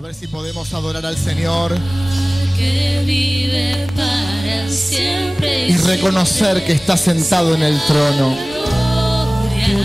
A ver si podemos adorar al Señor y reconocer que está sentado en el trono.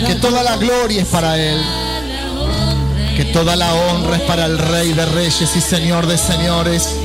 Que toda la gloria es para Él. Que toda la honra es para el Rey de Reyes y Señor de Señores.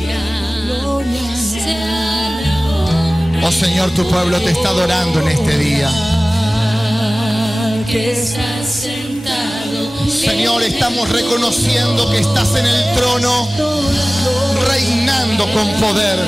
Oh Señor, tu pueblo te está adorando en este día. Señor, estamos reconociendo que estás en el trono, reinando con poder.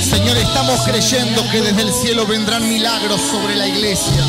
Señor, estamos creyendo que desde el cielo vendrán milagros sobre la iglesia,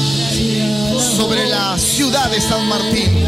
sobre la ciudad de San Martín,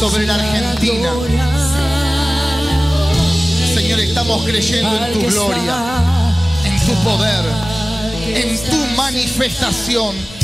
sobre la Argentina. Señor, estamos creyendo en tu gloria, en tu poder, en tu manifestación.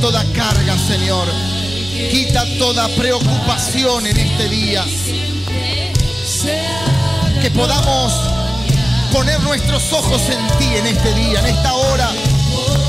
Toda carga, Señor. Quita toda preocupación en este día. Que podamos poner nuestros ojos en ti en este día, en esta hora.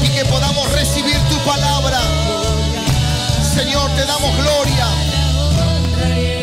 Y que podamos recibir tu palabra. Señor, te damos gloria.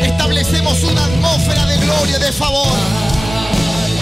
Establecemos una atmósfera de gloria, de favor.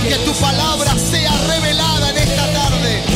Que tu palabra sea revelada en esta tarde.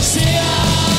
Sea la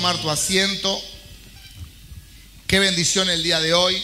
tomar tu asiento. Qué bendición el día de hoy.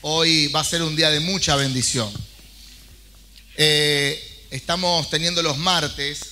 Hoy va a ser un día de mucha bendición. Eh, estamos teniendo los martes,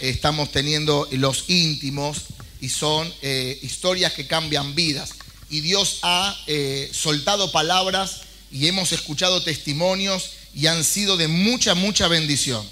estamos teniendo los íntimos y son eh, historias que cambian vidas. Y Dios ha eh, soltado palabras y hemos escuchado testimonios y han sido de mucha, mucha bendición.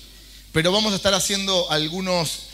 Pero vamos a estar haciendo algunos,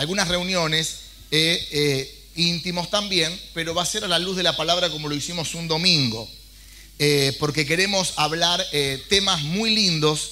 algunas reuniones eh, eh, íntimos también, pero va a ser a la luz de la palabra como lo hicimos un domingo eh, porque queremos hablar eh, temas muy lindos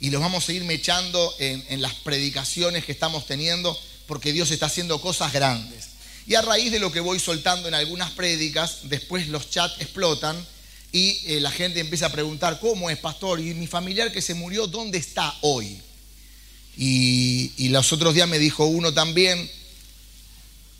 y los vamos a ir mechando en, las predicaciones que estamos teniendo, porque Dios está haciendo cosas grandes. Y a raíz de lo que voy soltando en algunas prédicas, después los chats explotan y la gente empieza a preguntar, ¿cómo es, pastor? Y mi familiar que se murió, ¿dónde está hoy? Y, los otros días me dijo uno también,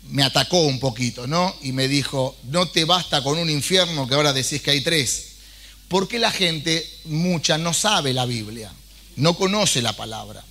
me atacó un poquito, ¿no? Y me dijo, no te basta con un infierno que ahora decís que hay tres. Porque la gente, mucha, no sabe la Biblia, no conoce la palabra.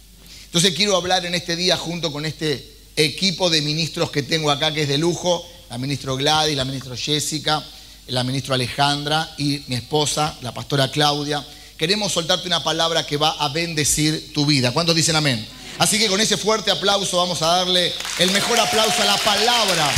Entonces quiero hablar en este día junto con este equipo de ministros que tengo acá, que es de lujo, la ministra Gladys, la ministra Jessica, la ministra Alejandra y mi esposa, la pastora Claudia. Queremos soltarte una palabra que va a bendecir tu vida. ¿Cuántos dicen amén? Así que con ese fuerte aplauso vamos a darle el mejor aplauso a la palabra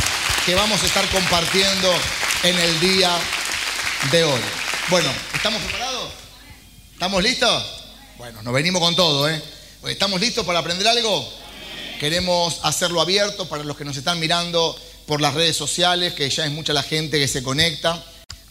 que vamos a estar compartiendo en el día de hoy. Bueno, ¿estamos preparados? ¿Estamos listos? Bueno, nos venimos con todo, ¿eh? ¿Estamos listos para aprender algo? Queremos hacerlo abierto para los que nos están mirando por las redes sociales, que ya es mucha la gente que se conecta.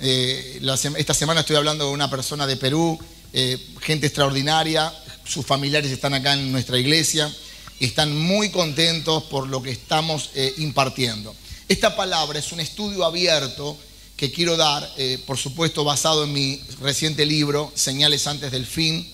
Eh, esta semana estoy hablando con una persona de Perú, eh, gente extraordinaria, sus familiares están acá en nuestra iglesia están muy contentos por lo que estamos eh, impartiendo. Esta palabra es un estudio abierto que quiero dar, eh, por supuesto basado en mi reciente libro, Señales antes del fin,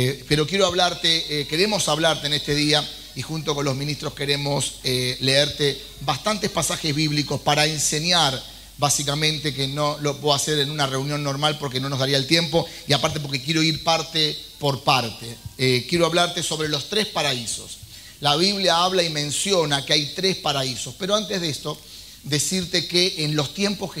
pero quiero hablarte, queremos hablarte en este día y junto con los ministros queremos leerte bastantes pasajes bíblicos para enseñar básicamente que no lo puedo hacer en una reunión normal porque no nos daría el tiempo y aparte porque quiero ir parte por parte. Eh, quiero hablarte sobre los tres paraísos. La Biblia habla y menciona que hay tres paraísos, pero antes de esto, decirte que en los tiempos que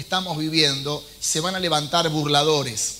estamos viviendo se van a levantar burladores.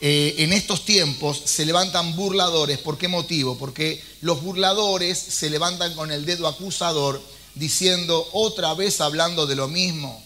Eh, en estos tiempos se levantan burladores. ¿Por qué motivo? Porque los burladores se levantan con el dedo acusador diciendo otra vez hablando de lo mismo.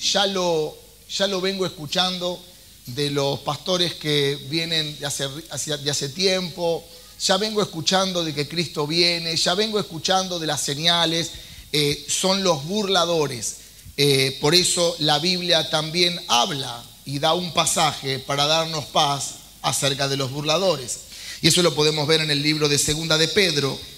Ya lo, ya lo vengo escuchando de los pastores que vienen de hace, de hace tiempo. Ya vengo escuchando de que Cristo viene. Ya vengo escuchando de las señales. Eh, son los burladores. Eh, por eso la Biblia también habla y da un pasaje para darnos paz acerca de los burladores. Y eso lo podemos ver en el libro de Segunda de Pedro,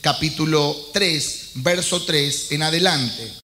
capítulo 3, verso 3 en adelante.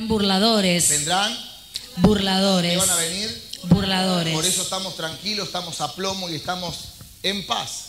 Burladores, Vendrán, que burladores, van a venir. burladores. Por eso estamos tranquilos, estamos a plomo y estamos en paz.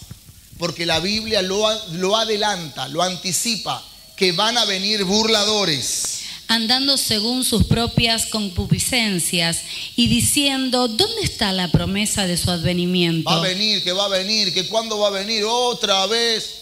Porque la Biblia lo, lo adelanta, lo anticipa, que van a venir burladores. andando según sus propias concupiscencias y diciendo, ¿dónde está la promesa de su advenimiento? Va a venir, que va a venir, que cuándo va a venir otra vez.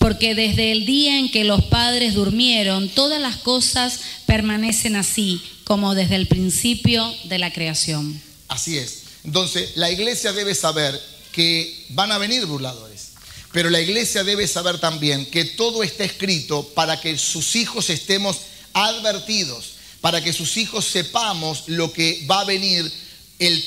Porque desde el día en que los padres durmieron, todas las cosas permanecen así, como desde el principio de la creación. Así es. Entonces, la iglesia debe saber que van a venir burladores. Pero la iglesia debe saber también que todo está escrito para que sus hijos estemos advertidos, para que sus hijos sepamos lo que va a venir el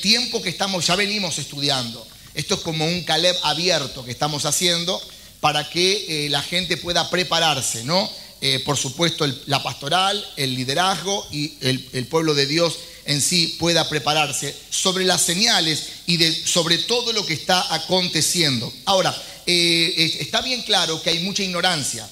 tiempo que estamos, ya venimos estudiando. Esto es como un Caleb abierto que estamos haciendo para que eh, la gente pueda prepararse, ¿no? Eh, por supuesto, la pastoral, el liderazgo y el, pueblo de Dios en sí pueda prepararse sobre las señales y sobre todo lo que está aconteciendo. Ahora, eh, está bien claro que hay mucha ignorancia.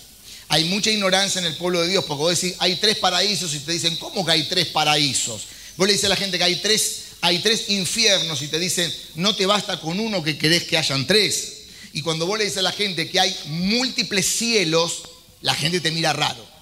Hay mucha ignorancia en el pueblo de Dios, porque vos decís, hay tres paraísos y te dicen, ¿cómo que hay tres paraísos? Vos le dices a la gente que hay tres, hay tres infiernos y te dicen, no te basta con uno que querés que hayan tres. Y cuando vos le dices a la gente que hay múltiples cielos, la gente te mira raro.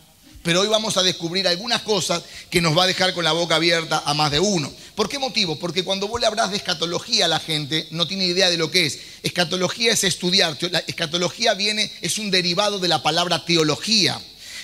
Pero hoy vamos a descubrir algunas cosas que nos va a dejar con la boca abierta a más de uno. ¿Por qué motivo? Porque cuando vos le hablas de escatología a la gente, no tiene idea de lo que es. Escatología es estudiar. Escatología viene, es un derivado de la palabra teología.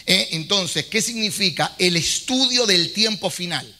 ¿Eh? Entonces, ¿qué significa? El estudio del tiempo final.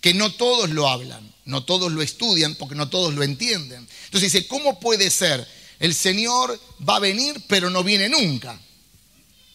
Que no todos lo hablan, no todos lo estudian, porque no todos lo entienden. Entonces dice, ¿cómo puede ser? El Señor va a venir, pero no viene nunca.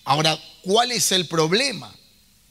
Ahora, ¿cuál es el problema?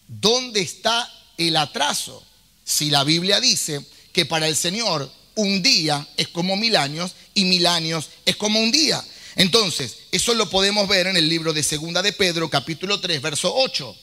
¿Dónde está el atraso? Si la Biblia dice que para el Señor un día es como mil años y mil años es como un día. Entonces, eso lo podemos ver en el libro de Segunda de Pedro, capítulo 3, verso 8.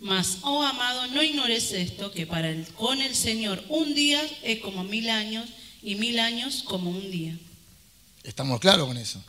Mas, oh amado, no ignores esto, que para el, con el Señor un día es como mil años y mil años como un día. ¿Estamos claros con eso?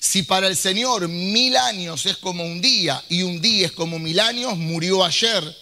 Si para el Señor mil años es como un día y un día es como mil años, murió ayer,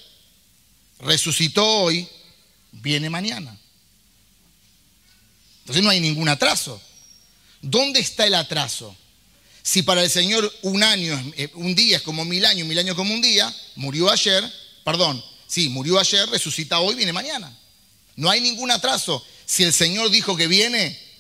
resucitó hoy, viene mañana. Entonces no hay ningún atraso. ¿Dónde está el atraso? Si para el Señor un año, eh, un día es como mil años, mil años como un día, murió ayer, perdón, sí, murió ayer, resucita hoy, viene mañana. No hay ningún atraso. Si el Señor dijo que viene,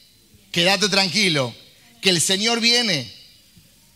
quédate tranquilo, que el Señor viene.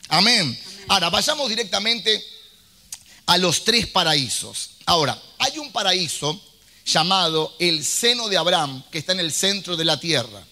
Amén. Ahora, vayamos directamente a los tres paraísos. Ahora, hay un paraíso llamado el seno de Abraham, que está en el centro de la tierra.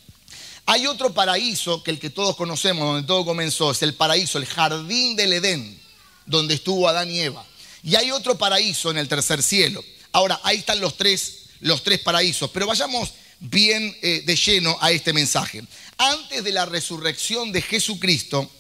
Hay otro paraíso que el que todos conocemos, donde todo comenzó, es el paraíso, el jardín del Edén, donde estuvo Adán y Eva. Y hay otro paraíso en el tercer cielo. Ahora, ahí están los tres, los tres paraísos, pero vayamos bien eh, de lleno a este mensaje. Antes de la resurrección de Jesucristo,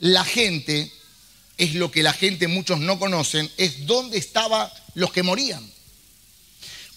la gente, es lo que la gente muchos no conocen, es dónde estaban los que morían.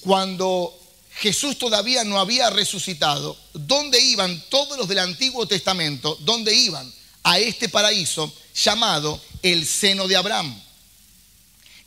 Cuando Jesús todavía no había resucitado, ¿dónde iban todos los del Antiguo Testamento? ¿Dónde iban? A este paraíso llamado el seno de Abraham.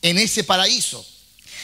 en ese paraíso.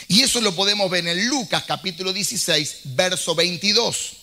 Y eso lo podemos ver en Lucas capítulo 16, verso 22.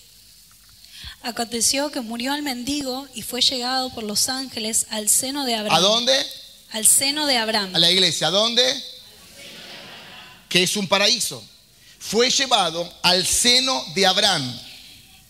Aconteció que murió el mendigo y fue llegado por los ángeles al seno de Abraham. ¿A dónde? Al seno de Abraham. A la iglesia. ¿A dónde? Que es un paraíso. Fue llevado al seno de Abraham.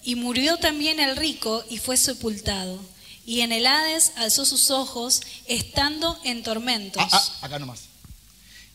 Y murió también el rico y fue sepultado. Y en el Hades alzó sus ojos, estando en tormentos. Ah, ah, acá nomás.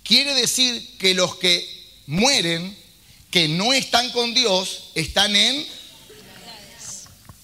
Quiere decir que los que mueren, que no están con Dios, están en...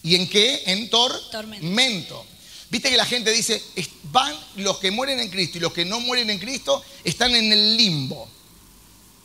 ¿Y en qué? En tormento. Viste que la gente dice, van los que mueren en Cristo y los que no mueren en Cristo están en el limbo.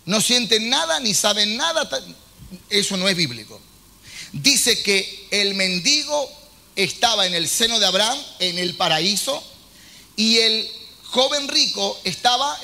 No sienten nada ni saben nada. Eso no es bíblico. Dice que el mendigo estaba en el seno de Abraham, en el paraíso, y el joven rico estaba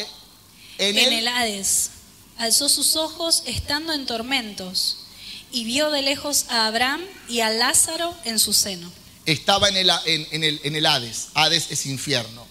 en, en el, el Hades. Alzó sus ojos estando en tormentos y vio de lejos a Abraham y a Lázaro en su seno. estaba en el, en- el- en el Hades. Hades es infierno.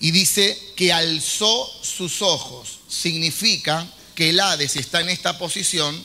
Y dice que alzó sus ojos. Significa que el Hades está en esta posición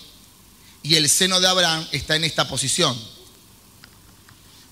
y el seno de Abraham está en esta posición.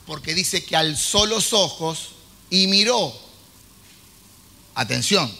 Porque dice que alzó los ojos y miró. Atención.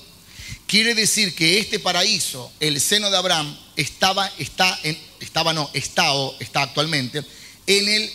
Quiere decir que este paraíso, el seno de Abraham, estaba, está en, estaba no, está está actualmente en, el,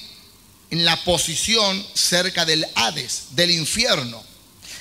en la posición cerca del Hades, del infierno.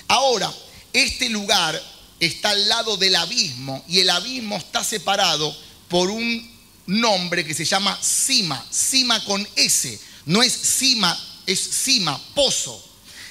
Ahora, este lugar está al lado del abismo y el abismo está separado por un nombre que se llama Sima, Sima con S. No es Sima, es Sima, pozo.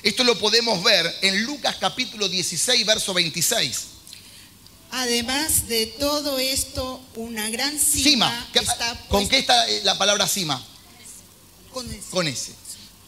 Esto lo podemos ver en Lucas capítulo 16, verso 26. Además de todo esto, una gran cima. ¿Qué- está ¿Con qué está eh, la palabra con el- Con ese.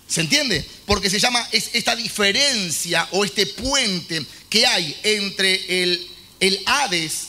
¿Se entiende? Porque se llama es esta diferencia o este puente que hay entre el, el Hades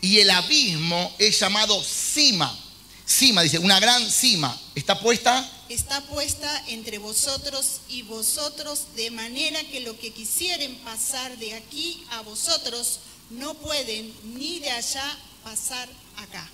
y el abismo es llamado cima. Cima, dice, una gran cima. Está puesta está puesta entre vosotros y vosotros, de manera que lo que quisieren pasar de aquí a vosotros no pueden ni de allá pasar acá.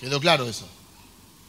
¿Quedó claro eso?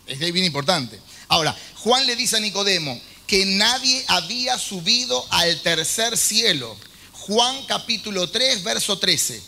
Es bien importante. Ahora, Juan le dice a Nicodemo que nadie había subido al tercer cielo. Juan capítulo 3, verso 13.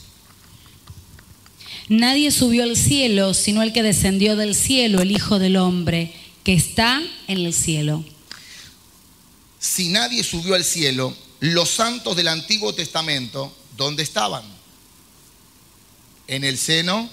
Nadie subió al cielo sino el que descendió del cielo, el Hijo del Hombre, que está en el cielo. Si nadie subió al cielo, los santos del Antiguo Testamento, ¿dónde estaban? En el seno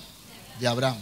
de Abraham.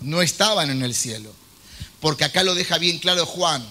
No estaban en el cielo. Porque acá lo deja bien claro Juan,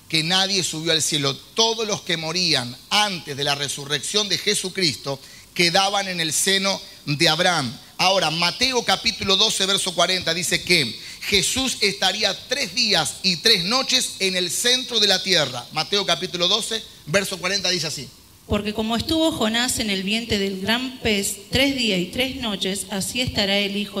que nadie subió al cielo. Todos los que morían antes de la resurrección de Jesucristo quedaban en el seno de Abraham. Ahora, Mateo capítulo 12, verso 40 dice que Jesús estaría tres días y tres noches en el centro de la tierra. Mateo capítulo 12, verso 40 dice así. Porque como estuvo Jonás en el vientre del gran pez tres días y tres noches, así estará el Hijo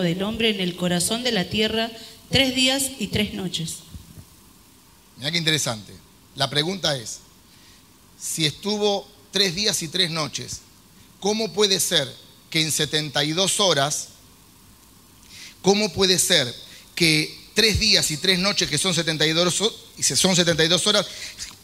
del Hombre en el corazón de la tierra tres días y tres noches. Mira qué interesante. La pregunta es, si estuvo tres días y tres noches, ¿cómo puede ser que en 72 horas, cómo puede ser que tres días y tres noches, que son 72, ho- y son 72 horas,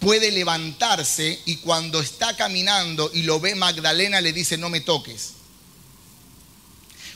puede levantarse y cuando está caminando y lo ve Magdalena le dice, no me toques?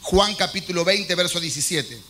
Juan capítulo 20, verso 17.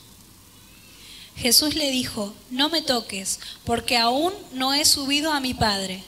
Jesús le dijo, no me toques, porque aún no he subido a mi Padre.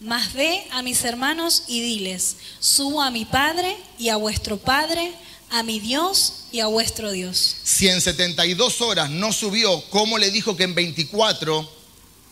Mas ve a mis hermanos y diles, subo a mi Padre y a vuestro Padre, a mi Dios y a vuestro Dios. Si en 72 horas no subió, ¿cómo le dijo que en 24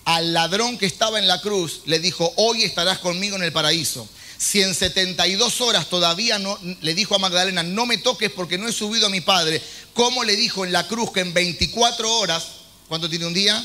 al ladrón que estaba en la cruz le dijo, hoy estarás conmigo en el paraíso? Si en 72 horas todavía no le dijo a Magdalena, no me toques porque no he subido a mi padre, ¿cómo le dijo en la cruz que en 24 horas, ¿cuánto tiene un día?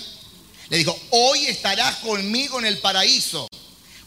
Le dijo, hoy estarás conmigo en el paraíso.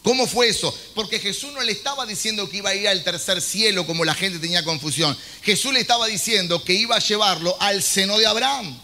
¿Cómo fue eso? Porque Jesús no le estaba diciendo que iba a ir al tercer cielo como la gente tenía confusión. Jesús le estaba diciendo que iba a llevarlo al seno de Abraham.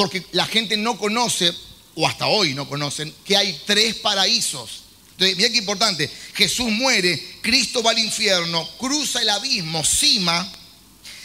Porque la gente no conoce, o hasta hoy no conocen, que hay tres paraísos. Entonces, mira qué importante, Jesús muere Cristo va al infierno, cruza el abismo, cima,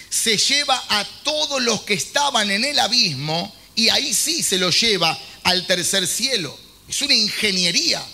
se lleva a todos los que estaban en el abismo y ahí sí se los lleva al tercer cielo. Es una ingeniería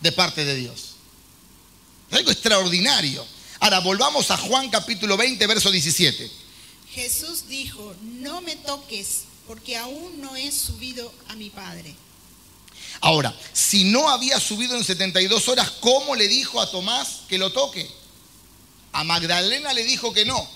de parte de Dios. Es algo extraordinario. Ahora volvamos a Juan capítulo 20, verso 17. Jesús dijo, no me toques, porque aún no he subido a mi Padre. Ahora, si no había subido en 72 horas, ¿cómo le dijo a Tomás que lo toque? A Magdalena le dijo que no.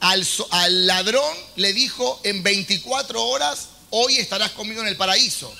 Al, ladrón le dijo en 24 horas, hoy estarás conmigo en el paraíso.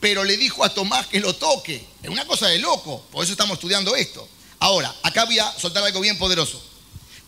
Pero le dijo a Tomás que lo toque. Es una cosa de loco, por eso estamos estudiando esto. Ahora, acá voy a soltar algo bien poderoso.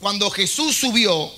Cuando Jesús subió,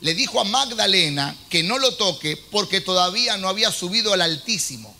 le dijo a Magdalena que no lo toque porque todavía no había subido al Altísimo.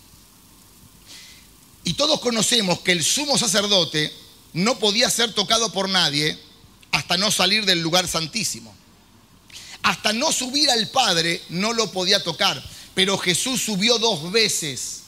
Y todos conocemos que el sumo sacerdote no podía ser tocado por nadie hasta no salir del lugar santísimo. Hasta no subir al Padre no lo podía tocar. Pero Jesús subió dos veces.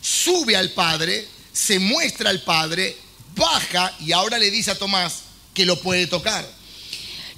Sube al Padre, se muestra al Padre, baja y ahora le dice a Tomás que lo puede tocar.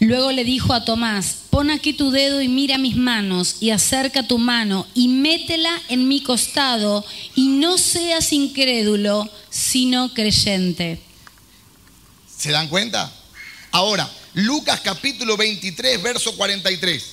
Luego le dijo a Tomás, pon aquí tu dedo y mira mis manos y acerca tu mano y métela en mi costado y no seas incrédulo, sino creyente. ¿Se dan cuenta? Ahora, Lucas capítulo 23, verso 43.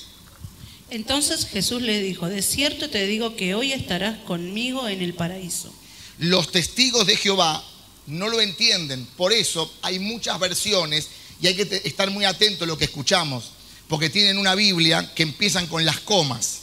Entonces Jesús le dijo, de cierto te digo que hoy estarás conmigo en el paraíso. Los testigos de Jehová no lo entienden. Por eso hay muchas versiones y hay que estar muy atento a lo que escuchamos. Porque tienen una Biblia que empiezan con las comas.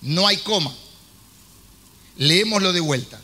No hay coma. Leémoslo de vuelta.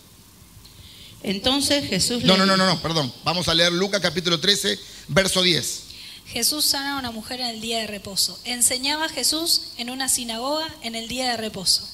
Entonces Jesús No, le no, no, no, no, perdón. Vamos a leer Lucas capítulo 13, verso 10. Jesús sana a una mujer en el día de reposo. Enseñaba Jesús en una sinagoga en el día de reposo.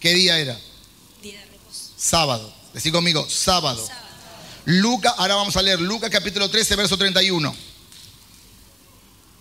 ¿Qué día era? Día de reposo. Sábado. Decí conmigo, sábado. Sábado. Lucas, ahora vamos a leer Lucas capítulo 13, verso 31.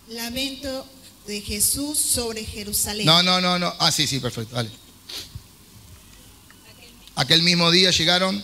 Lamento de Jesús sobre Jerusalén. No, no, no, no. Ah, sí, sí, perfecto. Dale. Aquel mismo día llegaron.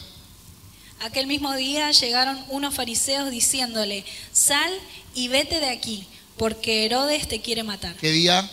Aquel mismo día llegaron unos fariseos diciéndole, sal y vete de aquí, porque Herodes te quiere matar. ¿Qué día?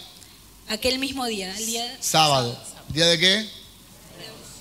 Aquel mismo día, el día Sábado. ¿Día de qué?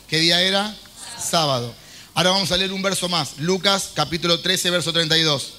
¿Qué día era? Sábado. Ahora vamos a leer un verso más. Lucas capítulo 13, verso 32.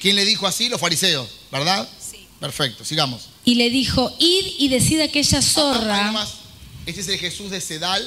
¿Quién le dijo así? Los fariseos, ¿verdad? Perfecto, sigamos. Y le dijo, id y decid a aquella Ah, ah, zorra. Este es el Jesús de Sedal,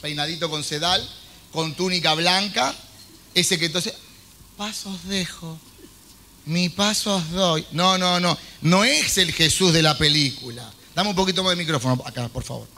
peinadito con Sedal, con túnica blanca. Ese que entonces, pasos dejo, mi paso os doy. No, no, no. No es el Jesús de la película. Dame un poquito más de micrófono acá, por favor.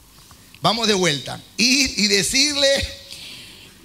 Vamos de vuelta. Ir y decirle.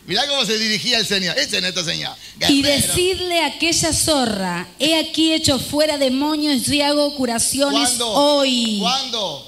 Mirá cómo se dirigía el Señor. Ese es nuestro Señor. Y Guerrero. decidle a aquella zorra, he aquí hecho fuera demonios y hago curaciones ¿Cuándo? hoy ¿Cuándo?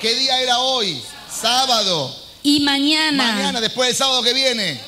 ¿Qué día era hoy? Sábado. y mañana, Mañana, después del sábado que viene.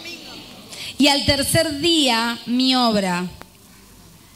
y al tercer día mi obra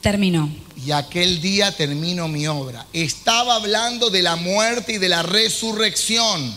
terminó. Y aquel día termino mi obra. Estaba hablando de la muerte y de la resurrección.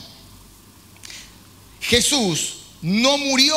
Jesús no murió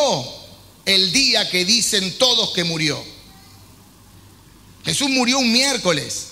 el día que dicen todos que murió. Jesús murió un miércoles.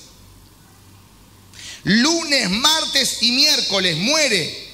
Lunes, martes y miércoles muere.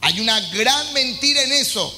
Hay una gran mentira en eso.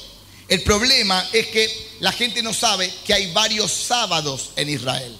El problema es que la gente no sabe que hay varios sábados en Israel.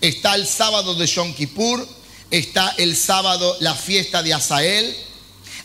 Está el sábado de Yom Kippur, está el sábado, la fiesta de Asael.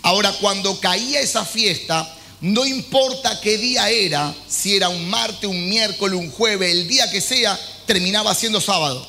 Ahora, cuando caía esa fiesta, no importa qué día era, si era un martes, un miércoles, un jueves, el día que sea, terminaba siendo sábado.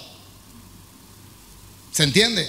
¿Se entiende?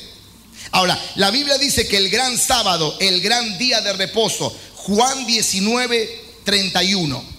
Ahora, la Biblia dice que el gran sábado, el gran día de reposo, Juan 19, 31.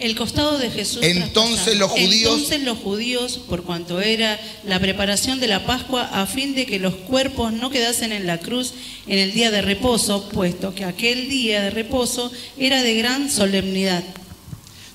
El costado de Jesús. Entonces los judíos- Entonces los judíos, por cuanto era la preparación de la Pascua, a fin de que los cuerpos no quedasen en la cruz en el día de reposo, puesto que aquel día de reposo era de gran solemnidad.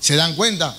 ¿Se dan cuenta?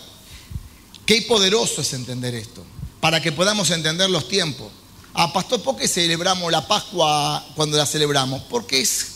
Qué poderoso es entender esto, para que podamos entender los tiempos. Ah, pastor, ¿por qué celebramos la Pascua cuando la celebramos? Porque es,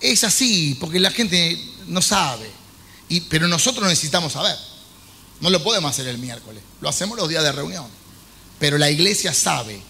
es así, porque la gente no sabe. Pero nosotros necesitamos saber. No lo podemos hacer el miércoles, lo hacemos los días de reunión. Pero la iglesia sabe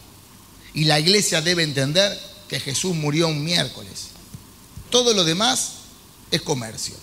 y la iglesia debe entender que Jesús murió un miércoles. Todo lo demás es comercio.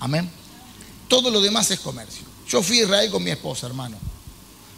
Amén. Todo lo demás es comercio. Yo fui a Israel con mi esposa, hermano.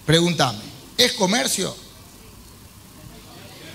Pregúntame, ¿es comercio?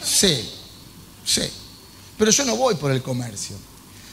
Sí, sí. Pero yo no voy por el comercio.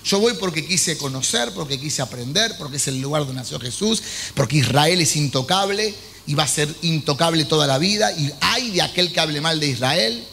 Yo voy porque quise conocer, porque quise aprender, porque es el lugar donde nació Jesús, porque Israel es intocable y va a ser intocable toda la vida. Y hay de aquel que hable mal de Israel.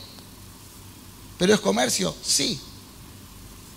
¿Pero es comercio? Sí.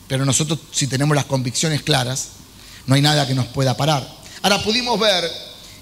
Pero nosotros, si tenemos las convicciones claras, no hay nada que nos pueda parar. Ahora pudimos ver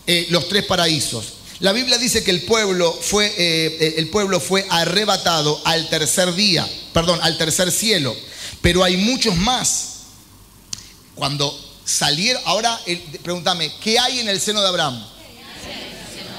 eh, los tres paraísos. La Biblia dice que el pueblo fue, eh, eh, el pueblo fue arrebatado al tercer día, perdón, al tercer cielo. Pero hay muchos más. Cuando salieron, ahora pregúntame, ¿qué hay en el seno de Abraham?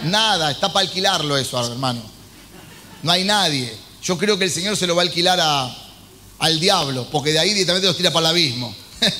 Nada, está para alquilarlo eso, hermano. No hay nadie. Yo creo que el Señor se lo va a alquilar a, al diablo, porque de ahí directamente los tira para el abismo.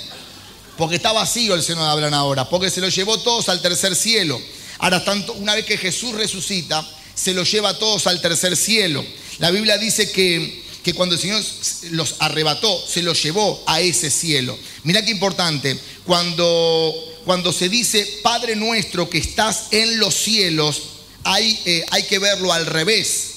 porque está vacío el seno de Abraham ahora, porque se lo llevó todos al tercer cielo. Ahora, tanto, una vez que Jesús resucita, se lo lleva a todos al tercer cielo. La Biblia dice que, que cuando el Señor los arrebató, se los llevó a ese cielo. Mira qué importante, cuando, cuando se dice, Padre nuestro que estás en los cielos, hay, eh, hay que verlo al revés.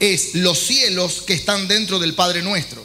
Es los cielos que están dentro del Padre nuestro.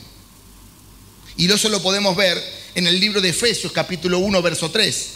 Y eso lo podemos ver en el libro de Efesios capítulo 1, verso 3.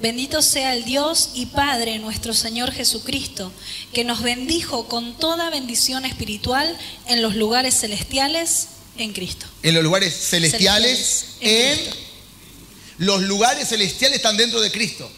Bendito sea el Dios y Padre nuestro Señor Jesucristo, que nos bendijo con toda bendición espiritual en los lugares celestiales en Cristo. En los lugares celestiales, en, los lugares celestiales están dentro de Cristo.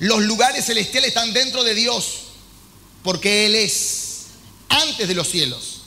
Los lugares celestiales están dentro de Dios, porque Él es antes de los cielos.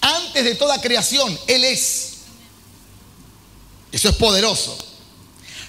Antes de toda creación, Él es. Eso es poderoso.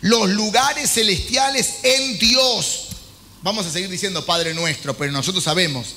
Los lugares celestiales en Dios. Vamos a seguir diciendo Padre nuestro, pero nosotros sabemos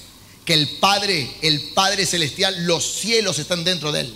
que el Padre, el Padre celestial, los cielos están dentro de Él.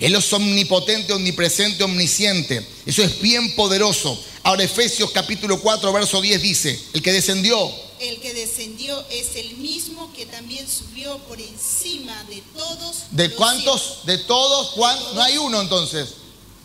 Él es omnipotente, omnipresente, omnisciente. Eso es bien poderoso. Ahora Efesios capítulo 4, verso 10 dice, el que descendió. El que descendió es el mismo que también subió por encima de todos. ¿De cuántos? cielos. ¿De todos? ¿Cuán- No hay uno entonces.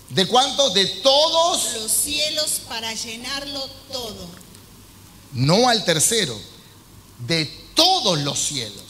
¿De cuántos? De todos. Los cielos para llenarlo todo. No al tercero. De todos los cielos.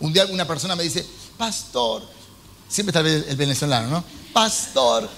Un día una persona me dice, pastor, siempre está el el venezolano, ¿no? Pastor,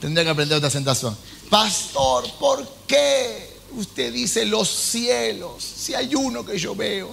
tendría que aprender otra acentuación. Pastor, ¿por qué usted dice los cielos? Si hay uno que yo veo.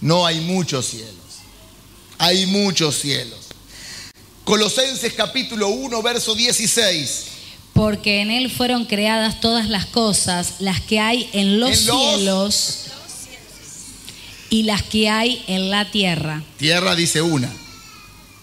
No hay muchos cielos. Hay muchos cielos. Colosenses capítulo 1, verso 16. Porque en Él fueron creadas todas las cosas, las que hay en los, En los- cielos y las que hay en la tierra. Tierra dice una.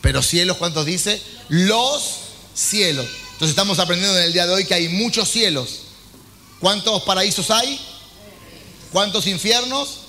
Pero cielos, ¿cuántos dice? Los cielos. Entonces estamos aprendiendo en el día de hoy que hay muchos cielos. ¿Cuántos paraísos hay? ¿Cuántos infiernos?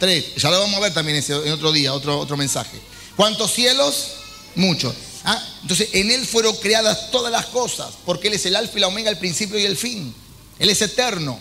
Tres. Ya lo vamos a ver también en otro día, otro, otro mensaje. ¿Cuántos cielos? Muchos. Ah, entonces en Él fueron creadas todas las cosas, porque Él es el alfa y la omega, el principio y el fin. Él es eterno.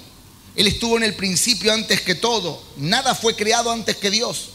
Él estuvo en el principio antes que todo. Nada fue creado antes que Dios.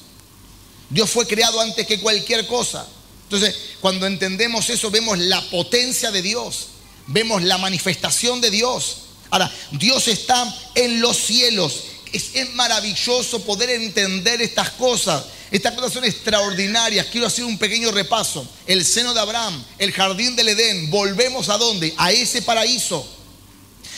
Dios fue creado antes que cualquier cosa. Entonces, cuando entendemos eso, vemos la potencia de Dios, vemos la manifestación de Dios. Ahora, Dios está en los cielos. Es, es maravilloso poder entender estas cosas. Estas cosas son extraordinarias. Quiero hacer un pequeño repaso. El seno de Abraham, el jardín del Edén. Volvemos a dónde? A ese paraíso.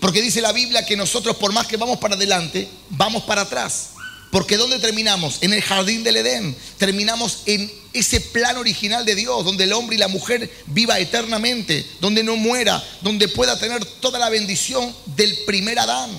Porque dice la Biblia que nosotros por más que vamos para adelante, vamos para atrás. Porque ¿dónde terminamos? En el jardín del Edén. Terminamos en ese plan original de Dios, donde el hombre y la mujer viva eternamente, donde no muera, donde pueda tener toda la bendición del primer Adán.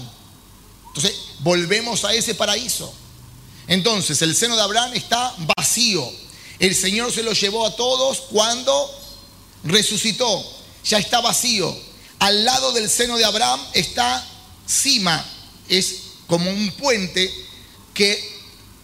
Entonces, volvemos a ese paraíso. Entonces, el seno de Abraham está vacío. El Señor se lo llevó a todos cuando resucitó. Ya está vacío. Al lado del seno de Abraham está Sima. Es como un puente que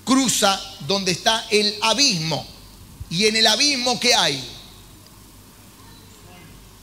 cruza donde está el abismo. Y en el abismo, ¿qué hay?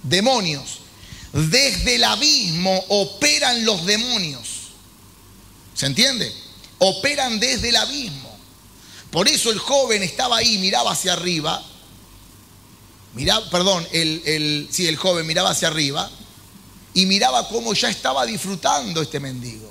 Demonios. desde el abismo operan los demonios. ¿Se entiende? Operan desde el abismo. Por eso el joven estaba ahí, miraba hacia arriba. Miraba, perdón, el, el, sí, el joven miraba hacia arriba y miraba cómo ya estaba disfrutando este mendigo.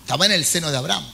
Estaba en el seno de Abraham.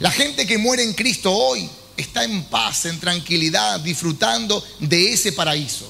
La gente que muere en Cristo hoy está en paz, en tranquilidad, disfrutando de ese paraíso.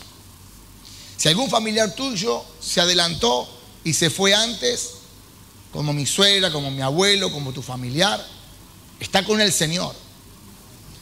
Si algún familiar tuyo se adelantó y se fue antes, como mi suegra, como mi abuelo, como tu familiar, está con el Señor.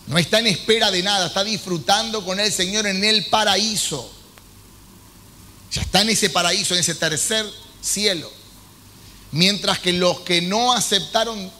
No está en espera de nada, está disfrutando con el Señor en el paraíso. Ya está en ese paraíso, en ese tercer cielo. Mientras que los que no aceptaron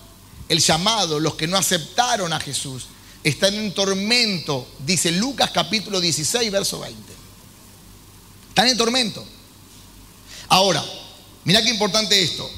el llamado, los que no aceptaron a Jesús, están en tormento, dice Lucas capítulo 16, verso 20. Están en tormento. Ahora, mira qué importante esto.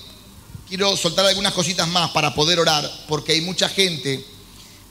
Quiero soltar algunas cositas más para poder orar, porque hay mucha gente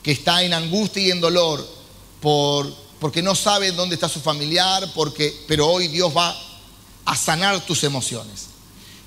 que está en angustia y en dolor por, porque no sabe dónde está su familiar, porque, pero hoy Dios va a sanar tus emociones.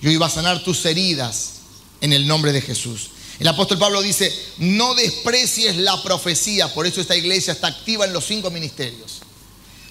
Y hoy va a sanar tus heridas en el nombre de Jesús. El apóstol Pablo dice, no desprecies la profecía, por eso esta iglesia está activa en los cinco ministerios.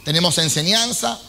Tenemos enseñanza,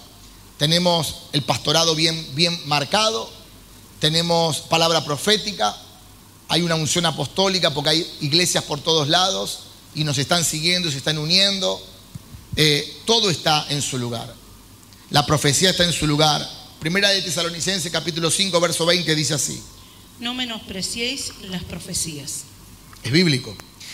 tenemos el pastorado bien, bien marcado, tenemos palabra profética, hay una unción apostólica porque hay iglesias por todos lados y nos están siguiendo, se están uniendo. Eh, todo está en su lugar. La profecía está en su lugar. Primera de Tesalonicenses capítulo 5, verso 20 dice así. No menospreciéis las profecías. Es bíblico.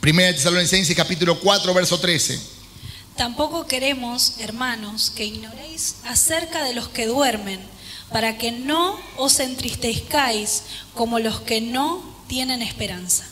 Primera de Tesalonicenses capítulo 4, verso 13. Tampoco queremos, hermanos, que ignoréis acerca de los que duermen, para que no os entristezcáis como los que no tienen esperanza.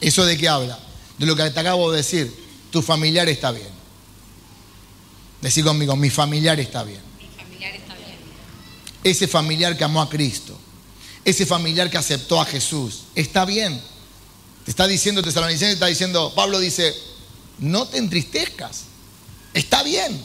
¿Eso de qué habla? De lo que te acabo de decir. Tu familiar está bien. Decir conmigo, mi familiar está bien. Ese familiar que amó a Cristo. Ese familiar que aceptó a Jesús. Está bien. Te está diciendo Tesalonicenses, está diciendo, Pablo dice, no te entristezcas. Está bien.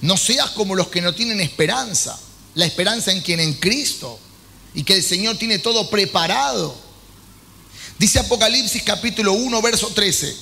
No seas como los que no tienen esperanza. La esperanza en quien en Cristo. Y que el Señor tiene todo preparado. Dice Apocalipsis capítulo 1, verso 13.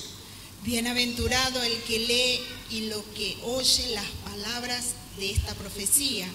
Bienaventurado el que lee y lo que oye las palabras de esta profecía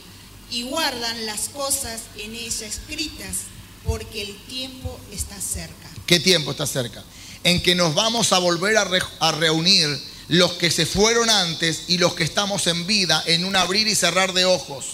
y guardan las cosas en ella escritas, porque el tiempo está cerca. ¿Qué tiempo está cerca? En que nos vamos a volver a, re- a reunir los que se fueron antes y los que estamos en vida en un abrir y cerrar de ojos.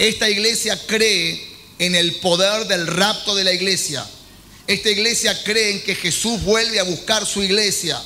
Esta iglesia cree en el poder del rapto de la iglesia. Esta iglesia cree en que Jesús vuelve a buscar su iglesia.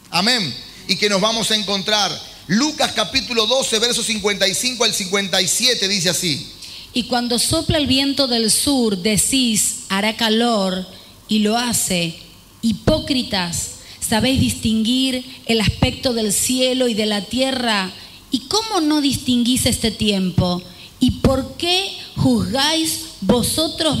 Amén. Y que nos vamos a encontrar. Lucas capítulo 12, versos 55 al 57 dice así. Y cuando sopla el viento del sur, decís, hará calor, y lo hace. Hipócritas, sabéis distinguir el aspecto del cielo y de la tierra. ¿Y cómo no distinguís este tiempo? ¿Y por qué juzgáis vosotros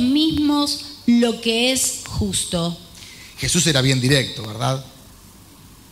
mismos lo que es justo? Jesús era bien directo, ¿verdad?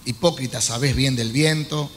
Hipócrita, sabés bien del viento,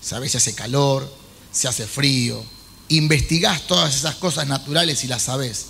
sabés si hace calor, si hace frío. Investigás todas esas cosas naturales y las sabés.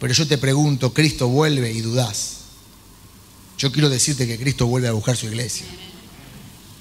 Pero yo te pregunto, Cristo vuelve y dudás. Yo quiero decirte que Cristo vuelve a buscar su iglesia.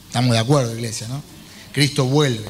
Estamos de acuerdo, iglesia, ¿no? Cristo vuelve.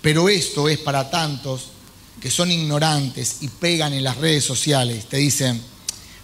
Pero esto es para tantos que son ignorantes y pegan en las redes sociales. Te dicen,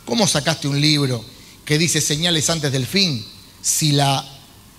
¿cómo sacaste un libro que dice señales antes del fin si la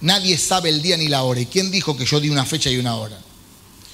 nadie sabe el día ni la hora? ¿Y quién dijo que yo di una fecha y una hora?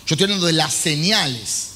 Yo estoy hablando de las señales.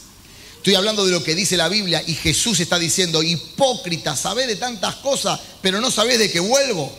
Estoy hablando de lo que dice la Biblia y Jesús está diciendo, hipócrita, sabés de tantas cosas, pero no sabés de que vuelvo.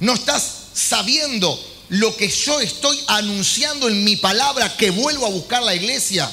No estás sabiendo lo que yo estoy anunciando en mi palabra, que vuelvo a buscar la iglesia.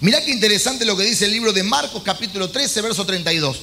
Mirá qué interesante lo que dice el libro de Marcos capítulo 13, verso 32.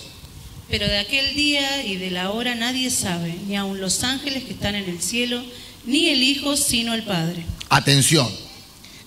Pero de aquel día y de la hora nadie sabe, ni aun los ángeles que están en el cielo, ni el Hijo, sino el Padre. Atención,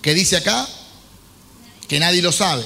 que dice acá que nadie lo sabe,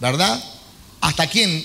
¿verdad? ¿Hasta quién?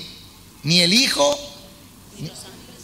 Ni el Hijo, ni,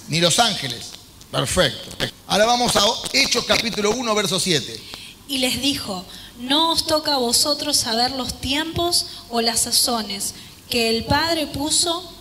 ni los ángeles. Perfecto. Ahora vamos a Hechos capítulo 1, verso 7. Y les dijo, no os toca a vosotros saber los tiempos o las sazones que el Padre puso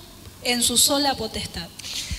en su sola potestad.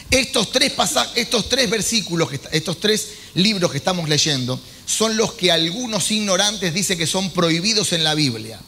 Estos tres, pasa- estos tres versículos, estos tres libros que estamos leyendo, son los que algunos ignorantes dicen que son prohibidos en la Biblia.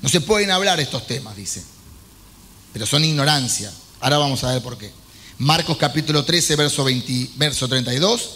No se pueden hablar estos temas, dice. Pero son ignorancia. Ahora vamos a ver por qué. Marcos capítulo 13, verso, 20 verso 32.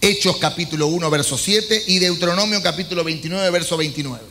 Hechos capítulo 1, verso 7. Y Deuteronomio capítulo 29, verso 29.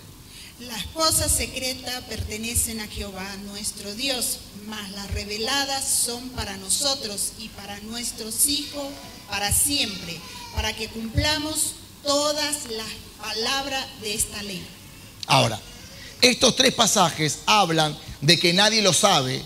Las cosas secretas pertenecen a Jehová nuestro Dios, mas las reveladas son para nosotros y para nuestros hijos para siempre, para que cumplamos todas las palabras de esta ley. Ahora, estos tres pasajes hablan de que nadie lo sabe,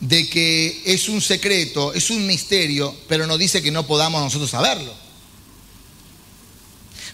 de que es un secreto, es un misterio, pero no dice que no podamos nosotros saberlo.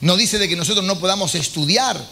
No dice de que nosotros no podamos estudiar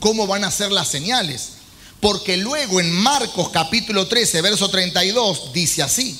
cómo van a ser las señales, porque luego en Marcos capítulo 13, verso 32 dice así.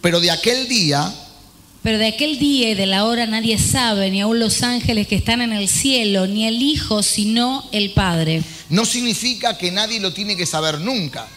Pero de aquel día Pero de aquel día y de la hora nadie sabe, ni aun los ángeles que están en el cielo, ni el Hijo, sino el Padre. no significa que nadie lo tiene que saber nunca,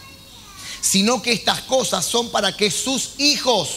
sino que estas cosas son para que sus hijos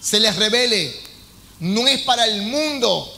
se les revele. No es para el mundo,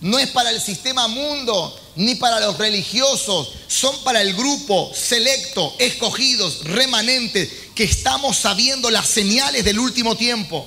no es para el sistema mundo, ni para los religiosos, son para el grupo selecto, escogidos, remanentes, que estamos sabiendo las señales del último tiempo.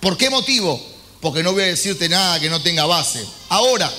¿Por qué motivo? Porque no voy a decirte nada que no tenga base. Ahora,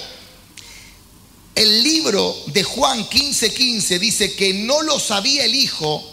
el libro de Juan 15:15 dice que no lo sabía el Hijo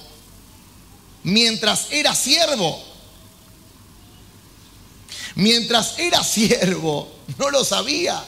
mientras era siervo. Mientras era siervo, no lo sabía.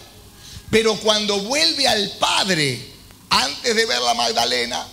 Pero cuando vuelve al Padre, antes de ver la Magdalena,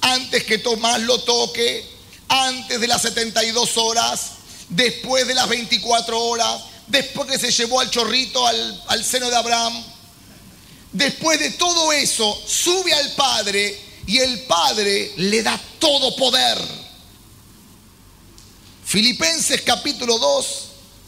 antes que Tomás lo toque, antes de las 72 horas, después de las 24 horas, después que se llevó al chorrito al, seno de Abraham, Después de todo eso, sube al Padre y el Padre le da todo poder. Filipenses capítulo 2,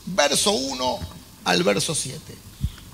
verso 1 al verso 7.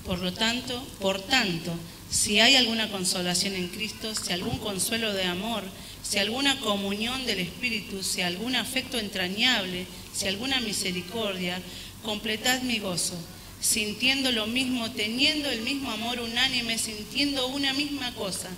Por lo tanto, por tanto, si hay alguna consolación en Cristo, si algún consuelo de amor, si alguna comunión del Espíritu, si algún afecto entrañable, si alguna misericordia, completad mi gozo, sintiendo lo mismo, teniendo el mismo amor unánime, sintiendo una misma cosa.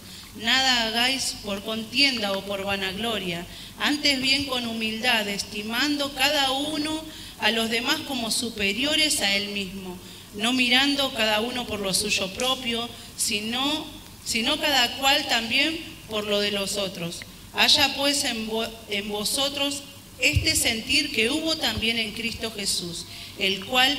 Nada hagáis por contienda o por vanagloria, antes bien con humildad, estimando cada uno a los demás como superiores a él mismo, no mirando cada uno por lo suyo propio, sino, sino cada cual también por lo de los otros. Haya pues en, vo- en vosotros este sentir que hubo también en Cristo Jesús, el cual,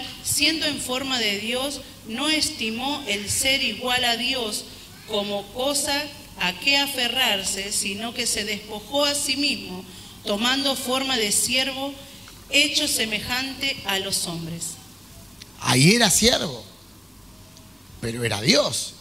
siendo en forma de Dios, no estimó el ser igual a Dios como cosa a qué aferrarse, sino que se despojó a sí mismo, tomando forma de siervo, hecho semejante a los hombres. Ahí era siervo, pero era Dios.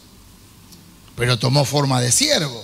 Pero tomó forma de siervo.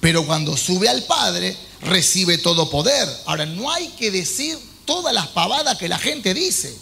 Pero cuando sube al Padre, recibe todo poder. Ahora, no hay que decir todas las pavadas que la gente dice,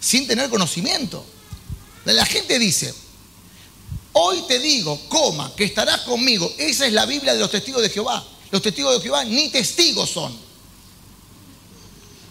sin tener conocimiento. La gente dice, hoy te digo, coma, que estarás conmigo. Esa es la Biblia de los testigos de Jehová. Los testigos de Jehová ni testigos son.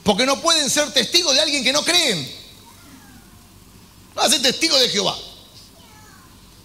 Porque no pueden ser testigos de alguien que no creen. No va a ser testigos de Jehová.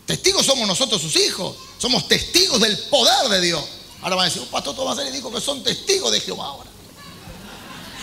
Testigos somos nosotros sus hijos. Somos testigos del poder de Dios. Ahora van a decir, un pastor Tomás dijo que son testigos de Jehová ahora.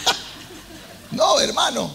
no, hermano.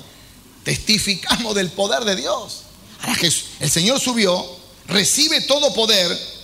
Testificamos del poder de Dios. Ahora el Señor subió, recibe todo poder.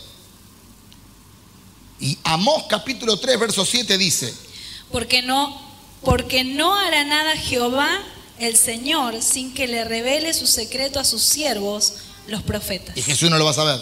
Y Amós capítulo 3, verso 7 dice, Porque no, porque no hará nada Jehová el Señor sin que le revele su secreto a sus siervos, los profetas. y Jesús no lo va a saber.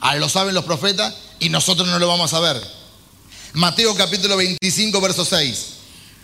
Ahora lo saben los profetas y nosotros no lo vamos a ver. Mateo capítulo 25, verso 6.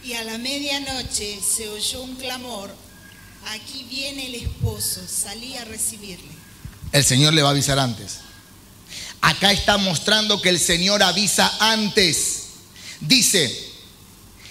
Y a la medianoche se oyó un clamor, aquí viene el esposo, salí a recibirle. El Señor le va a avisar antes. Acá está mostrando que el Señor avisa antes. Dice,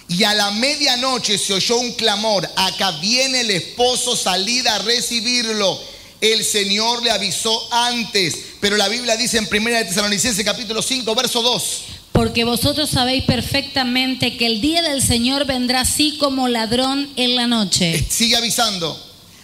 y a la medianoche se oyó un clamor, acá viene el esposo, salida a recibirlo. El Señor le avisó antes, pero la Biblia dice en 1 de Tesalonicenses capítulo 5, verso 2. Porque vosotros sabéis perfectamente que el día del Señor vendrá así como ladrón en la noche. Sigue avisando.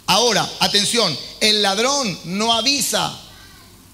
Ahora, atención, el ladrón no avisa.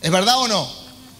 ¿Es verdad o no?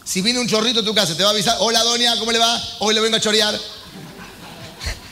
Si viene un chorrito a tu casa, te va a avisar, hola doña, ¿cómo le va? Hoy le vengo a chorear.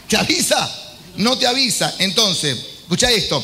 ¿Te avisa? No te avisa. Entonces, escucha esto.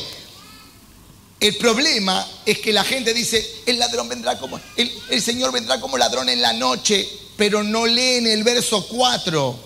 El problema es que la gente dice, el ladrón vendrá como, el, el Señor vendrá como ladrón en la noche, pero no leen el verso 4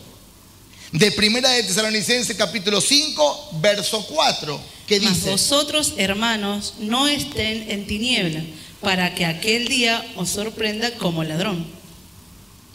de Primera de Tesalonicenses capítulo 5, verso 4, que Mas dice, vosotros, hermanos, no estén en tiniebla, para que aquel día os sorprenda como ladrón.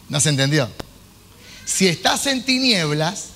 ¿no se entendió? Si estás en tinieblas,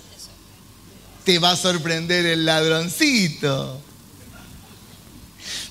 te va a sorprender el ladroncito.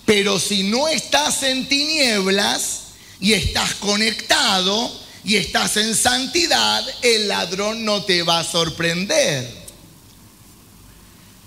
Pero si no estás en tinieblas y estás conectado y estás en santidad, el ladrón no te va a sorprender.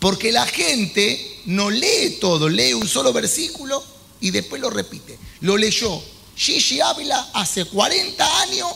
Porque la gente no lee todo, lee un solo versículo y después lo repite. Lo leyó Gigi Ávila hace 40 años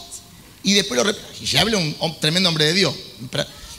y después lo repite. Gigi Ávila es un tremendo hombre de Dios.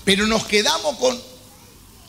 Pero nos quedamos con,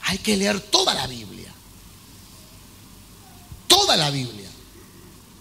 hay que leer toda la Biblia. Toda la Biblia.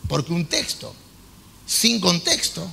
Porque un texto sin contexto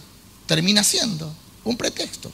termina siendo un pretexto.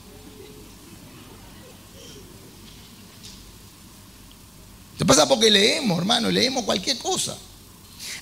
Te pasa porque leemos, hermano, leemos cualquier cosa.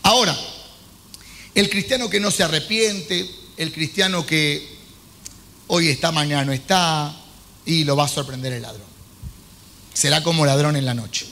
Ahora, el cristiano que no se arrepiente, el cristiano que hoy está, mañana no está, y lo va a sorprender el ladrón. Será como ladrón en la noche.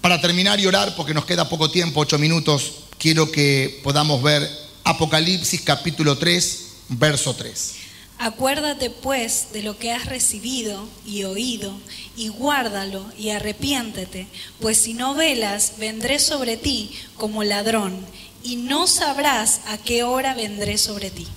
Para terminar y orar, porque nos queda poco tiempo, ocho minutos, quiero que podamos ver Apocalipsis capítulo 3, verso 3. Acuérdate pues de lo que has recibido y oído, y guárdalo y arrepiéntete, pues si no velas, vendré sobre ti como ladrón, y no sabrás a qué hora vendré sobre ti.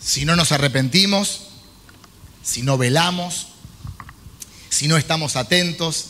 Si no nos arrepentimos, si no velamos, si no estamos atentos,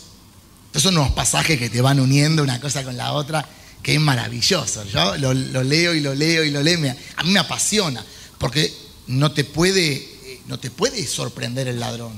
estos son unos pasajes que te van uniendo una cosa con la otra, que es maravilloso. Yo lo, leo y lo leo y lo leo, a mí me apasiona, porque no te puede, eh, no te puede sorprender el ladrón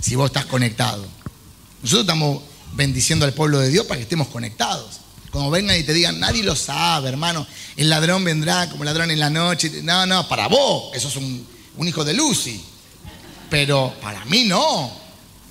si vos estás conectado. Nosotros estamos bendiciendo al pueblo de Dios para que estemos conectados. Cuando vengan y te digan, nadie lo sabe, hermano, el ladrón vendrá como ladrón en la noche. No, no, para vos, eso es un, un hijo de Lucy. Pero para mí no.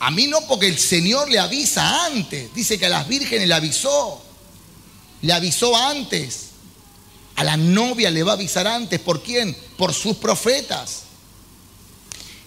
A mí no, porque el Señor le avisa antes. Dice que a las vírgenes le avisó. Le avisó antes. A la novia le va a avisar antes. ¿Por quién? Por sus profetas.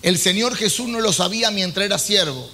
El Señor Jesús no lo sabía mientras era siervo.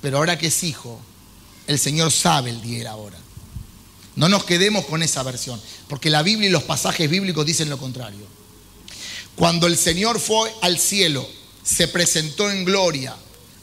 Pero ahora que es hijo, el Señor sabe el día y la hora. No nos quedemos con esa versión, porque la Biblia y los pasajes bíblicos dicen lo contrario. Cuando el Señor fue al cielo, se presentó en gloria,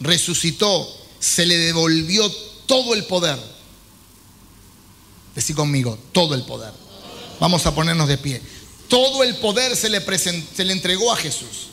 resucitó, se le devolvió todo el poder. Decí conmigo, todo el poder. Vamos a ponernos de pie. Todo el poder se le, se le entregó a Jesús.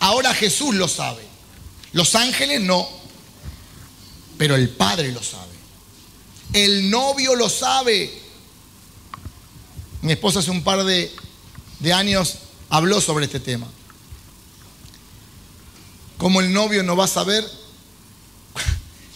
Ahora Jesús lo sabe. Los ángeles no, pero el Padre lo sabe. El novio lo sabe. Mi esposa hace un par de, de años habló sobre este tema. Como el novio no va a saber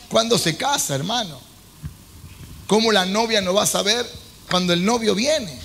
cuándo se casa, hermano. Cómo la novia no va a saber cuando el novio viene.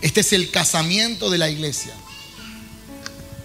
Este es el casamiento de la iglesia.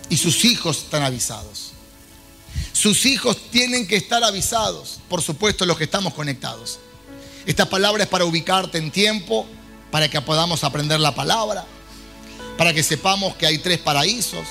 Y sus hijos están avisados. Sus hijos tienen que estar avisados, por supuesto los que estamos conectados. Esta palabra es para ubicarte en tiempo, para que podamos aprender la palabra, para que sepamos que hay tres paraísos.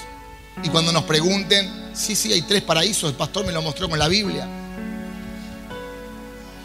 Y cuando nos pregunten, sí, sí, hay tres paraísos, el pastor me lo mostró con la Biblia.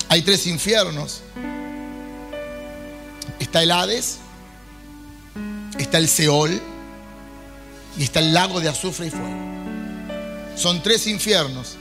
Hay tres infiernos. Está el Hades, está el Seol y está el lago de azufre y fuego. Son tres infiernos.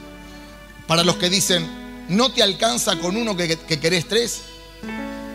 Para los que dicen, no te alcanza con uno que, que querés tres,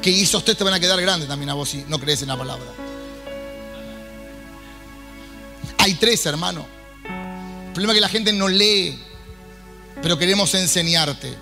que esos tres te van a quedar grandes también a vos si no crees en la palabra. Hay tres, hermano. El problema es que la gente no lee, pero queremos enseñarte.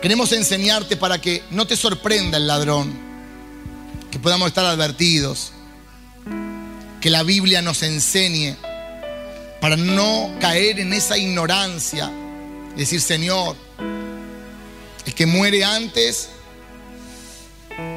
Queremos enseñarte para que no te sorprenda el ladrón. que podamos estar advertidos, que la Biblia nos enseñe para no caer en esa ignorancia, decir, Señor, el que muere antes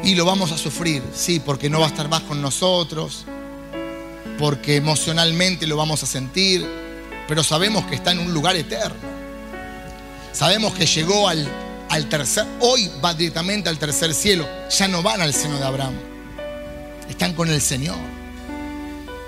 y lo vamos a sufrir, sí, porque no va a estar más con nosotros, porque emocionalmente lo vamos a sentir, pero sabemos que está en un lugar eterno. Sabemos que llegó al, al tercer, hoy va directamente al tercer cielo, ya no van al seno de Abraham, están con el Señor.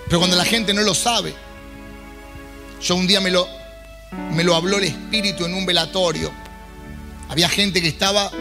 Pero cuando la gente no lo sabe, yo un día me lo, me lo habló el Espíritu en un velatorio, había gente que estaba,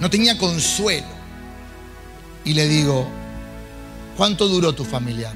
no tenía consuelo, y le digo, ¿cuánto duró tu familiar?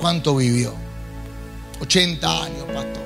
¿Cuánto vivió? 80 años, pastor.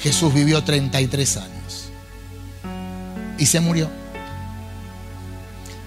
Jesús vivió 33 años y se murió.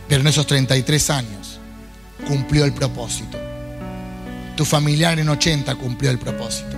Pero en esos 33 años cumplió el propósito. Tu familiar en 80 cumplió el propósito.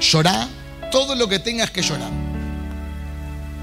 Llorá todo lo que tengas que llorar.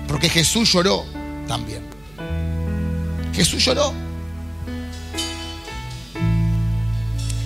Porque Jesús lloró también. Jesús lloró.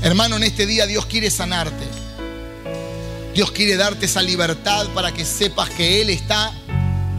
Hermano, en este día Dios quiere sanarte. Dios quiere darte esa libertad para que sepas que Él está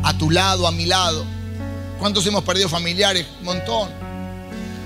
a tu lado, a mi lado. ¿Cuántos hemos perdido familiares? Un montón.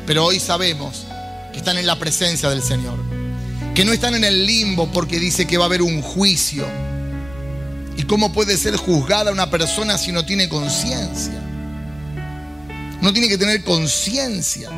Pero hoy sabemos que están en la presencia del Señor. Que no están en el limbo porque dice que va a haber un juicio. ¿Y cómo puede ser juzgada una persona si no tiene conciencia? No tiene que tener conciencia.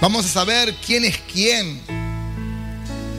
Vamos a saber quién es quién.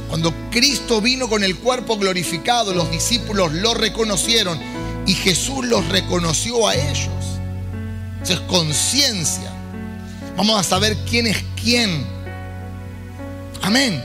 Cuando Cristo vino con el cuerpo glorificado, los discípulos lo reconocieron y Jesús los reconoció a ellos. Eso es conciencia. Vamos a saber quién es quién. Amén.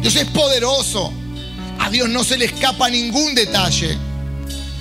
Dios es poderoso. A Dios no se le escapa ningún detalle.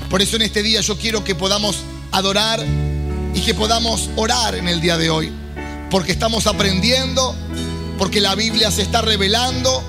Por eso en este día yo quiero que podamos adorar y que podamos orar en el día de hoy porque estamos aprendiendo, porque la Biblia se está revelando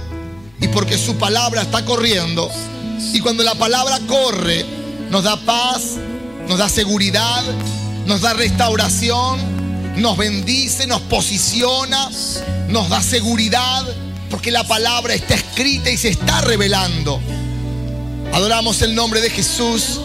y porque su palabra está corriendo. Y cuando la palabra corre, nos da paz, nos da seguridad, nos da restauración, nos bendice, nos posiciona, nos da seguridad, porque la palabra está escrita y se está revelando. Adoramos el nombre de Jesús.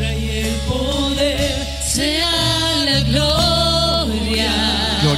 y el poder la gloria.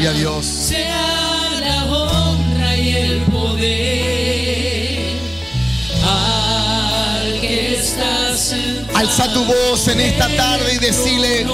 Gloria a Dios. Sea la honra y el poder al que está sentado. Alza tu voz en esta tarde y decile,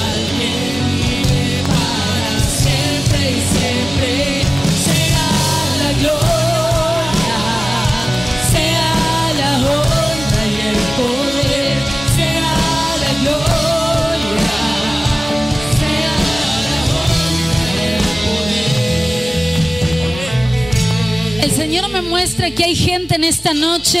el Señor me muestra que hay gente en esta noche,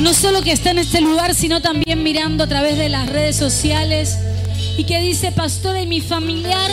no solo que está en este lugar, sino también mirando a través de las redes sociales y que dice, pastora, y mi familiar,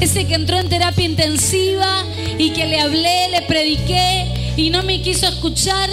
ese que entró en terapia intensiva y que le hablé, le prediqué y no me quiso escuchar,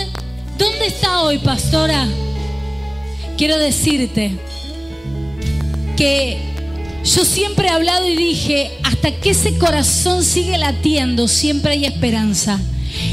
¿dónde está hoy, pastora? Quiero decirte que yo siempre he hablado y dije, hasta que ese corazón sigue latiendo, siempre hay esperanza.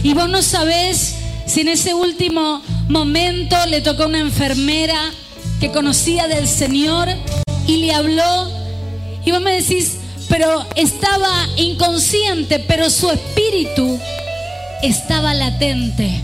Y vos no sabés si en ese último momento le tocó una enfermera que conocía del Señor y le habló. Y vos me decís, pero estaba inconsciente, pero su espíritu estaba latente.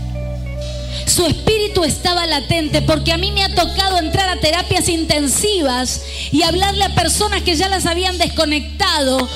Su espíritu estaba latente porque a mí me ha tocado entrar a terapias intensivas y hablarle a personas que ya las habían desconectado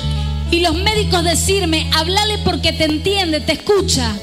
y los médicos decirme, hablale porque te entiende, te escucha.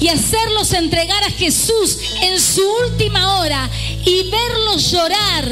Y hacerlos entregar a Jesús en su última hora y verlos llorar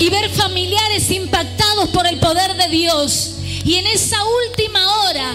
y ver familiares impactados por el poder de Dios. Y en esa última hora,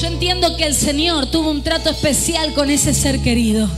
yo entiendo que el Señor tuvo un trato especial con ese ser querido,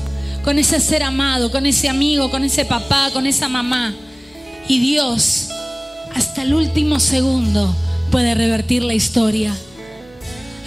con ese ser amado, con ese amigo, con ese papá, con esa mamá. Y Dios, hasta el último segundo, puede revertir la historia.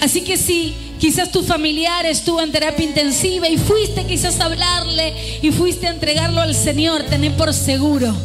Así que si quizás tu familiar estuvo en terapia intensiva y fuiste quizás a hablarle y fuiste a entregarlo al Señor, tené por seguro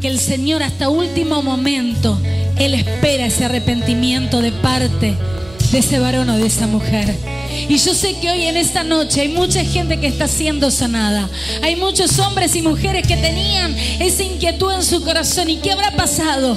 que el Señor hasta último momento, Él espera ese arrepentimiento de parte de ese varón o de esa mujer. Y yo sé que hoy en esta noche hay mucha gente que está siendo sanada. Hay muchos hombres y mujeres que tenían esa inquietud en su corazón. ¿Y qué habrá pasado?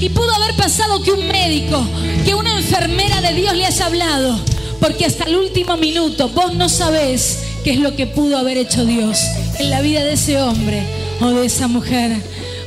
Y pudo haber pasado que un médico, que una enfermera de Dios le haya hablado. Porque hasta el último minuto vos no sabés qué es lo que pudo haber hecho Dios en la vida de ese hombre o de esa mujer.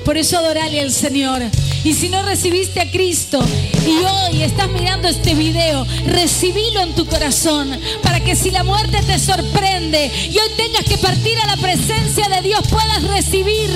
Por eso adorale al Señor. Y si no recibiste a Cristo y hoy estás mirando este video, recibilo en tu corazón para que si la muerte te sorprende y hoy tengas que partir a la presencia de Dios, puedas recibir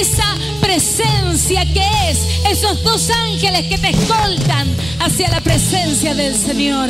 esa presencia que es esos dos ángeles que te escoltan hacia la presencia del Señor.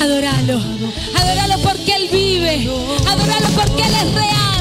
Adoralo, adoralo porque Él vive, adoralo porque Él es real.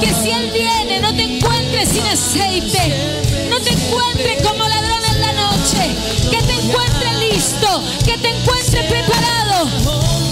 Que si Él viene no te encuentres sin aceite, no te encuentres como ladrón en la noche, que te encuentre listo, que te encuentre preparado,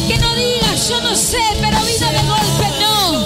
que no digas yo no sé, pero vino de golpe, no,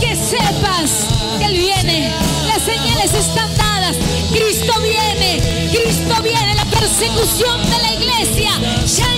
que sepas que Él viene, las señales están dadas, Cristo viene, Cristo viene, la persecución de la iglesia ya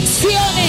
las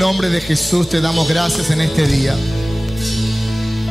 nombre de Jesús te damos gracias en este día.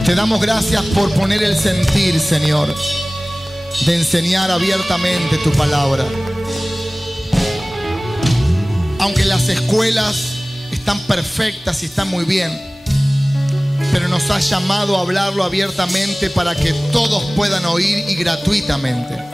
Te damos gracias por poner el sentir, Señor, de enseñar abiertamente tu palabra. Aunque las escuelas están perfectas y están muy bien, pero nos has llamado a hablarlo abiertamente para que todos puedan oír y gratuitamente.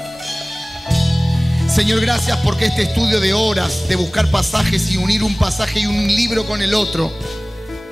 Señor, gracias porque este estudio de horas, de buscar pasajes y unir un pasaje y un libro con el otro,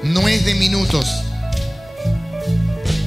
no es de minutos,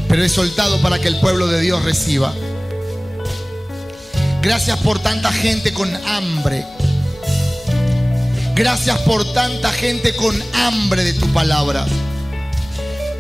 pero es soltado para que el pueblo de Dios reciba. Gracias por tanta gente con hambre. Gracias por tanta gente con hambre de tu palabra.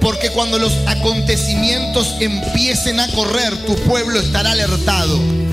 Porque cuando los acontecimientos empiecen a correr, tu pueblo estará alertado.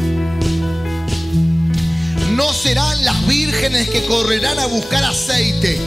No serán las vírgenes que correrán a buscar aceite.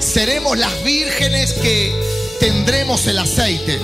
Seremos las vírgenes que tendremos el aceite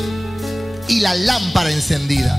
y la lámpara encendida.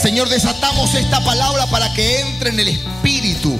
Señor, desatamos esta palabra para que entre en el Espíritu.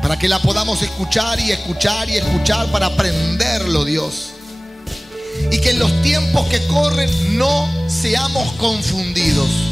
Para que la podamos escuchar y escuchar y escuchar para aprenderlo, Dios. Y que en los tiempos que corren no seamos confundidos.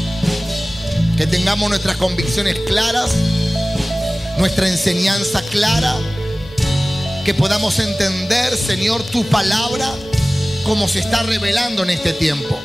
Que tengamos nuestras convicciones claras, nuestra enseñanza clara. Que podamos entender, Señor, tu palabra como se está revelando en este tiempo.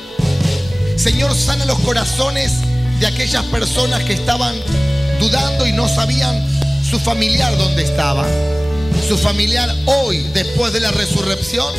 Señor, sana los corazones de aquellas personas que estaban dudando y no sabían su familiar donde estaba. Su familiar hoy, después de la resurrección,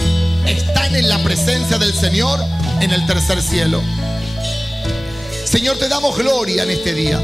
están en la presencia del Señor en el tercer cielo. Señor, te damos gloria en este día.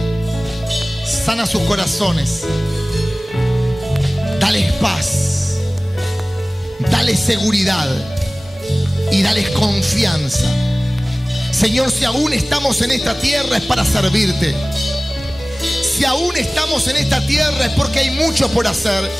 Sana sus corazones. Dales paz. Dales seguridad. Y dales confianza. Señor, si aún estamos en esta tierra es para servirte. Si aún estamos en esta tierra es porque hay mucho por hacer.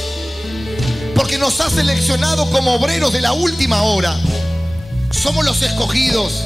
Porque nos has seleccionado como obreros de la última hora. Somos los escogidos.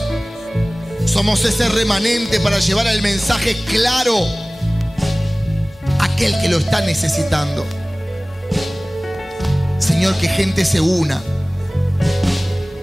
Somos ese remanente para llevar el mensaje claro a aquel que lo está necesitando. Señor, que gente se una.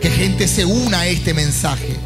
Que gente se una a este mensaje.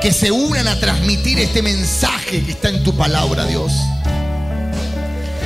Que se unan a transmitir este mensaje que está en tu palabra, Dios.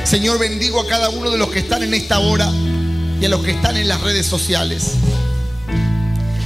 Señor, bendigo a cada uno de los que están en esta hora y a los que están en las redes sociales.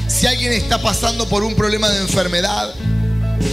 Si alguien está pasando por un problema de enfermedad,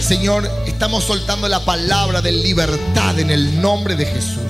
Señor, estamos soltando la palabra de libertad en el nombre de Jesús.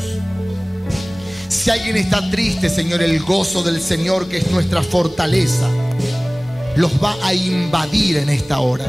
Si alguien está triste, Señor, el gozo del Señor, que es nuestra fortaleza, los va a invadir en esta hora.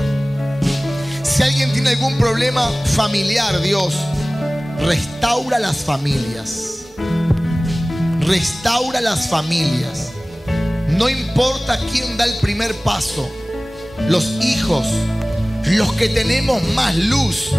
Si alguien tiene algún problema familiar, Dios, restaura las familias. Restaura las familias. No importa quién da el primer paso, los hijos, los que tenemos más luz,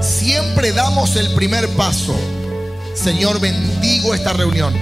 siempre damos el primer paso. Señor, bendigo esta reunión.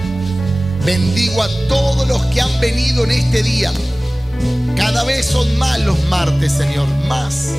Bendigo a todos los que han venido en este día. Cada vez son más los martes, Señor, más.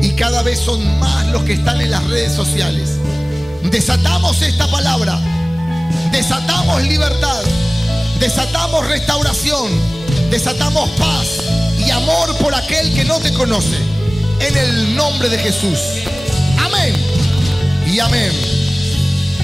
Y cada vez son más los que están en las redes sociales. Desatamos esta palabra. Desatamos libertad. Desatamos restauración. Desatamos paz y amor por aquel que no te conoce. En el nombre de Jesús. Amén. Y amén.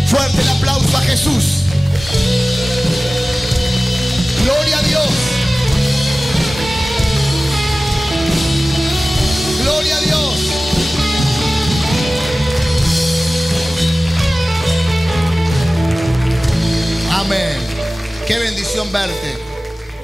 Fuerte el aplauso a Jesús. Gloria a Dios. Gloria a Dios. Amén. Qué bendición verte.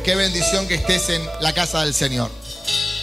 Qué bendición que estés en la casa del Señor.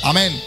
Amén.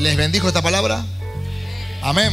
¿Les bendijo esta palabra? Amén.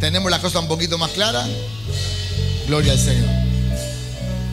Tenemos la cosa un poquito más clara. Gloria al Señor.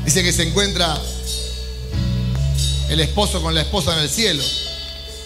Dice que se encuentra el esposo con la esposa en el cielo.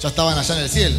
Ya estaban allá en el cielo.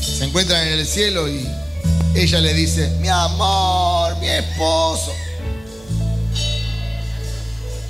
Se encuentran en el cielo y ella le dice, mi amor, mi esposo.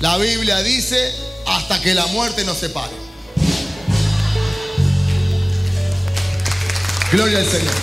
La Biblia dice, hasta que la muerte nos separe. Gloria al Señor.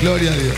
Gloria a Dios.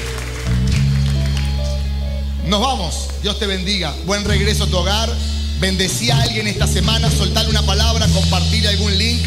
Nos vamos. Dios te bendiga. Buen regreso a tu hogar. Bendecí a alguien esta semana. Soltarle una palabra, compartir algún link.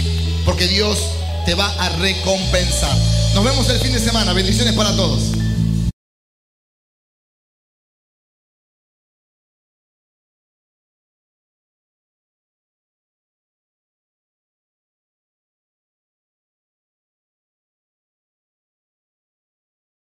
Porque Dios te va a recompensar. Nos vemos el fin de semana. Bendiciones para todos.